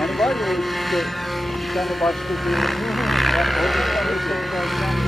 Agora, está no baixo do rio, é a coisa que está no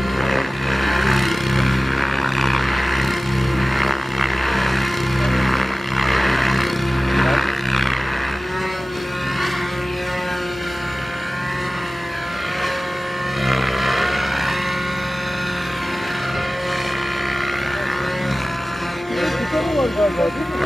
var galiba değil mi?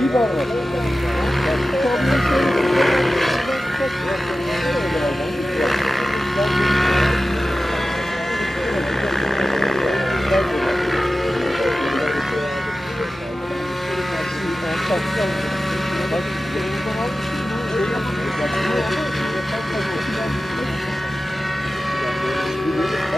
Bir bar var.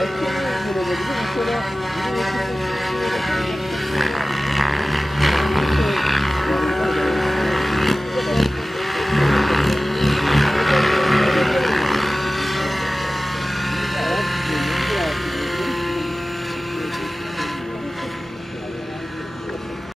天天的，我不是说的，一定要天天吃，我天。